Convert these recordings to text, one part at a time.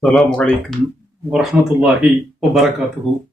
அலாம் வலைக்கும் வரமத்துல்லாஹி வபரகாத்துஹு.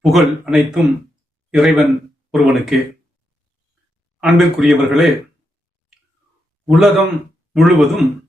புகழ் அனைத்தும் இறைவன் ஒருவனுக்கே. அன்பிற்குரியவர்களே உலகம் முழுவதும்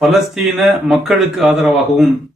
பலஸ்தீன மக்களுக்கு ஆதரவாகவும்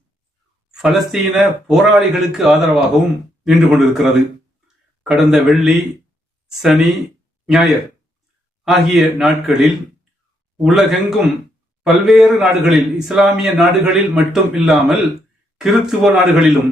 பலஸ்தீன போராளிகளுக்கு ஆதரவாகவும் நின்று கொண்டிருக்கிறது. கடந்த வெள்ளி சனி ஞாயிறு ஆகிய நாட்களில் உலகெங்கும் பல்வேறு நாடுகளில் இஸ்லாமிய நாடுகளில் மட்டும் இல்லாமல் கிறித்துவ நாடுகளிலும்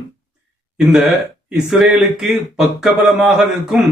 இந்த இஸ்ரேலுக்கு பக்கபலமாக நிற்கும்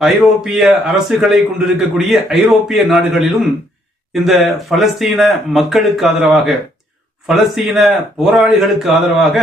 ஐரோப்பிய அரசுகளை கொண்டிருக்கக்கூடிய ஐரோப்பிய நாடுகளிலும் இந்த பலஸ்தீன மக்களுக்கு ஆதரவாக பலஸ்தீன போராளிகளுக்கு ஆதரவாக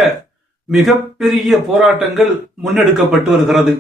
மிகப்பெரிய போராட்டங்கள் முன்னெடுக்கப்பட்டு வருகிறது.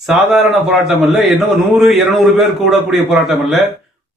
சாதாரண போராட்டம் அல்ல என்னவோ நூறு இருநூறு பேர் கூடக்கூடிய போராட்டம் அல்ல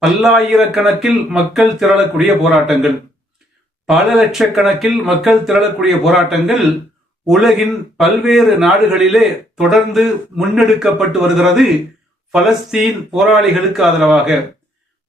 பல்லாயிரக்கணக்கில் மக்கள் திரளக்கூடிய போராட்டங்கள். பல லட்சக்கணக்கில் மக்கள் திரளக்கூடிய போராட்டங்கள் உலகின் பல்வேறு நாடுகளிலே தொடர்ந்து முன்னெடுக்கப்பட்டு வருகிறது. பலஸ்தீன் போராளிகளுக்கு ஆதரவாக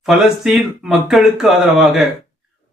பலஸ்தீன் மக்களுக்கு ஆதரவாக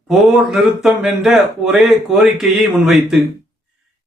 போர் நிறுத்தம் என்ற ஒரே கோரிக்கையை முன்வைத்து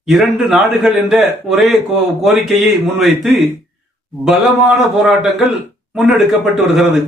இரண்டு நாடுகள் என்ற ஒரே கோரிக்கையை முன்வைத்து பலமான போராட்டங்கள் முன்னெடுக்கப்பட்டு வருகிறது.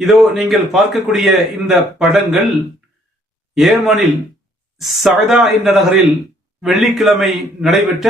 இதோ நீங்கள் பார்க்கக்கூடிய இந்த படங்கள் ஏமனில் சகதா என்ற நகரில் வெள்ளிக்கிழமை நடைபெற்ற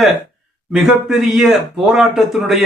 மிகப்பெரிய போராட்டத்தினுடைய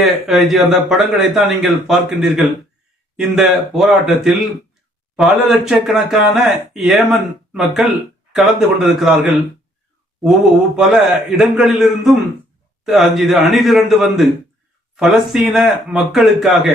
அந்த படங்களை தான் நீங்கள் பார்க்கின்றீர்கள். இந்த போராட்டத்தில் பல லட்சக்கணக்கான ஏமன் மக்கள் கலந்து கொண்டிருக்கிறார்கள். பல இடங்களிலிருந்தும் அணிதிரண்டு வந்து பலஸ்தீன மக்களுக்காக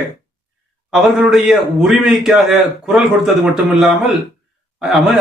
அவர்களுடைய உரிமைக்காக குரல் கொடுத்தது மட்டுமில்லாமல்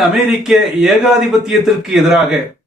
அமெரிக்க ஏகாதிபத்தியத்திற்கு எதிராக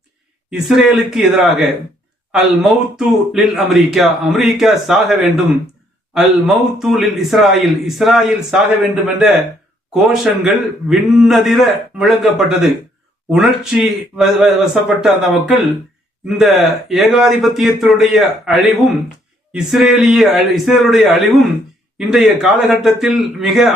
இஸ்ரேலுக்கு எதிராக அல் மௌத்து லில் அமெரிக்கா அமெரிக்கா சாக வேண்டும் அல் மௌத்து லில் இஸ்ராயில் இஸ்ராயில் சாக வேண்டும் என்ற கோஷங்கள் விண்ணதிர முழங்கப்பட்டது. உணர்ச்சி வசப்பட்ட அந்த மக்கள் இந்த ஏகாதிபத்தியத்தினுடைய அழிவும் இஸ்ரேலிய இஸ்ரேலுடைய அழிவும் இன்றைய காலகட்டத்தில் மிக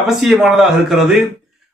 அவசியமானதாக இருக்கிறது.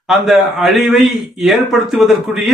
அந்த அழிவை ஏற்படுத்துவதற்குரிய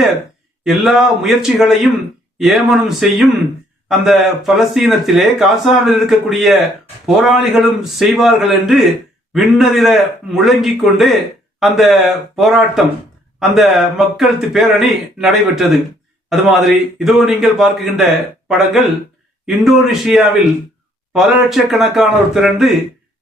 எல்லா முயற்சிகளையும் ஏமனும் செய்யும் அந்த பலஸ்தீனத்திலே காசாவில் இருக்கக்கூடிய போராளிகளும் செய்வார்கள் என்று விண்ணதிர முழங்கிக் கொண்டு அந்த போராட்டம் அந்த மக்கள் பேரணி நடைபெற்றது. அது மாதிரி இதோ நீங்கள் பார்க்கின்ற படங்கள் இந்தோனேஷியாவில் பல லட்சக்கணக்கானோர் திரண்டு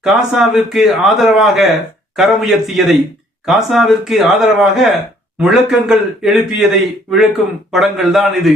காசாவிற்கு ஆதரவாக கரமுயர்த்தியதை காசாவிற்கு ஆதரவாக முழக்கங்கள் எழுப்பியதை விளக்கும் படங்கள் தான் இது.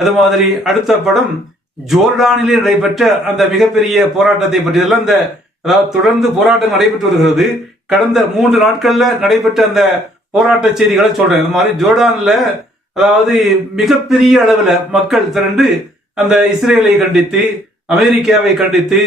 அது மாதிரி அடுத்த படம் ஜோர்டானிலே நடைபெற்ற அந்த மிகப்பெரிய போராட்டத்தை பற்றியதெல்லாம் அந்த அதாவது தொடர்ந்து போராட்டம் நடைபெற்று வருகிறது. கடந்த மூன்று நாட்கள்ல நடைபெற்ற அந்த போராட்ட செய்திகளை சொல்றேன். இந்த மாதிரி ஜோர்டான்ல அதாவது மிகப்பெரிய அளவுல மக்கள் திரண்டு அந்த இஸ்ரேலை கண்டித்து அமெரிக்காவை கண்டித்து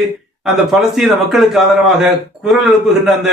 அந்த பலஸ்தீன மக்களுக்கு ஆதரவாக குரல் எழுப்புகின்ற அந்த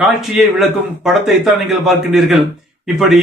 காட்சியை விளக்கும் படத்தை தான் நீங்கள் பார்க்கின்றீர்கள். இப்படி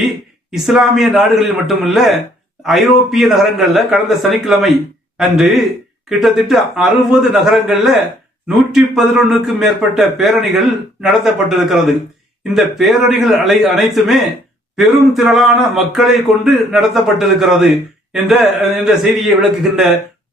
இஸ்லாமிய நாடுகளில் மட்டுமல்ல ஐரோப்பிய நகரங்கள்ல கடந்த சனிக்கிழமை அன்று கிட்டத்தட்ட அறுபது நகரங்கள்ல நூற்றி பதினொன்னுக்கும் மேற்பட்ட பேரணிகள் நடத்தப்பட்டிருக்கிறது. இந்த பேரணிகள் அலை அனைத்துமே பெரும் திரளான மக்களை கொண்டு நடத்தப்பட்டிருக்கிறது என்ற என்ற செய்தியை விளக்குகின்ற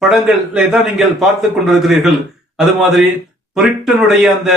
படங்களை தான் நீங்கள் பார்த்து கொண்டிருக்கிறீர்கள். அது மாதிரி பிரிட்டனுடைய அந்த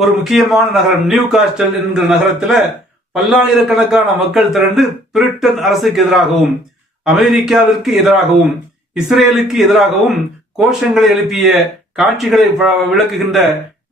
ஒரு முக்கியமான நகரம் நியூ காஸ்டல் என்கிற நகரத்துல பல்லாயிரக்கணக்கான மக்கள் திரண்டு பிரிட்டன் அரசுக்கு எதிராகவும் அமெரிக்காவிற்கு எதிராகவும் இஸ்ரேலுக்கு எதிராகவும் கோஷங்களை எழுப்பிய காட்சிகளை விளக்குகின்ற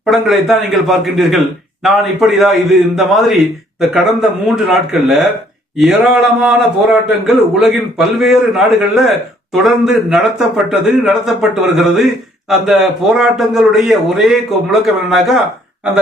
படங்களை தான் நீங்கள் பார்க்கின்றீர்கள். நான் இப்படிதான் இது இந்த மாதிரி இந்த கடந்த மூன்று நாட்கள்ல ஏராளமான போராட்டங்கள் உலகின் பல்வேறு நாடுகள்ல தொடர்ந்து நடத்தப்பட்டது நடத்தப்பட்டு வருகிறது. அந்த போராட்டங்களுடைய ஒரே முழக்கம் என்னன்னாக்கா அந்த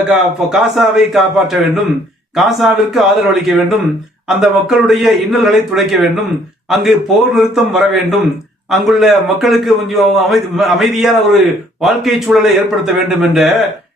காசாவை காப்பாற்ற வேண்டும் காசாவிற்கு ஆதரவு அளிக்க வேண்டும் அந்த மக்களுடைய இன்னல்களை துடைக்க வேண்டும் அங்கு போர் நிறுத்தம் வர வேண்டும் அங்குள்ள மக்களுக்கு கொஞ்சம் அமைதியான ஒரு வாழ்க்கை சூழலை ஏற்படுத்த வேண்டும் என்ற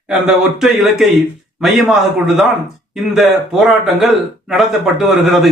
அந்த ஒற்றை இலக்கை மையமாக கொண்டுதான் இந்த போராட்டங்கள் நடத்தப்பட்டு வருகிறது.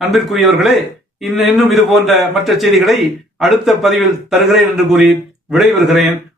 அன்பிற்குரியவர்களே இன்னும் இது போன்ற மற்ற செய்திகளை அடுத்த பதிவில் தருகிறேன் என்று கூறி விடைபெறுகிறேன்.